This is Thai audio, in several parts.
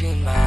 ขึ้นมา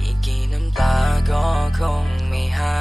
อีกกี่น้ำตาก็คงไม่หา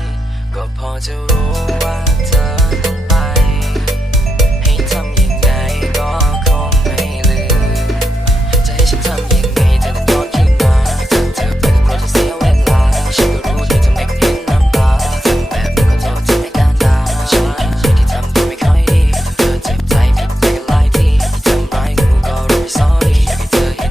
ย ก็พอจะรู้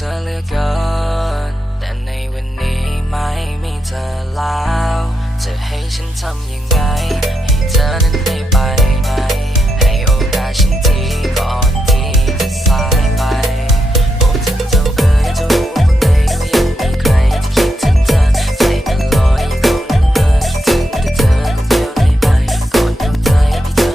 ธอเหลือเกิน แต่ในวันนี้ไม่มีเธอแล้ว จะให้ฉันทำยังไง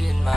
in my